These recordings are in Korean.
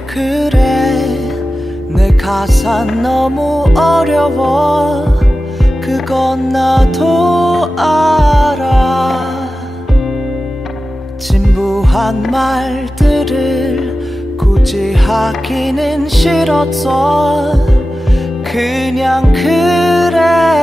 그래. 내 가사 너무 어려워. 그건 나도 알아. 진부한 말들을 굳이 하기는 싫었어 그냥 그랬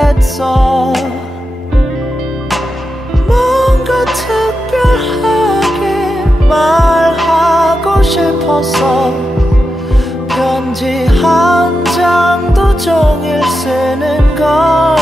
싶어서 편지 한 장도 종일 쓰는 걸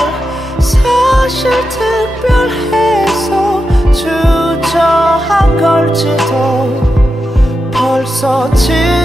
사실 특별해서 주저한 걸지도 벌써 진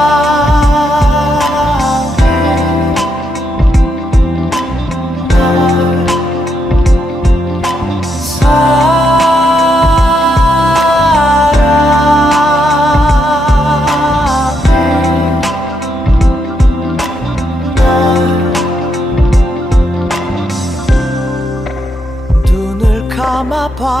감아봐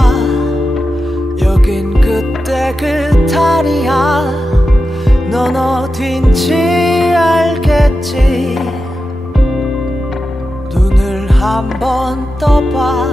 여긴 그때 그 다리야. 넌 어딘지 알겠지. 눈을 한번 떠봐.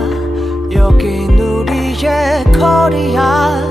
여긴 우리의 거리야.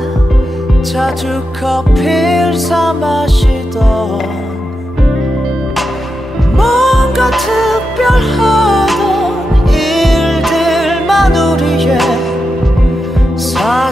자주 커피를 사 마시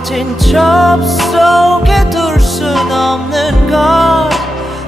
사진 접속에 둘 순 없는 걸.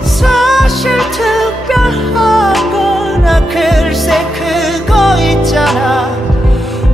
사실 특별한 거나 글쎄 그거 있잖아.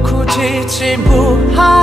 굳이 진부하자면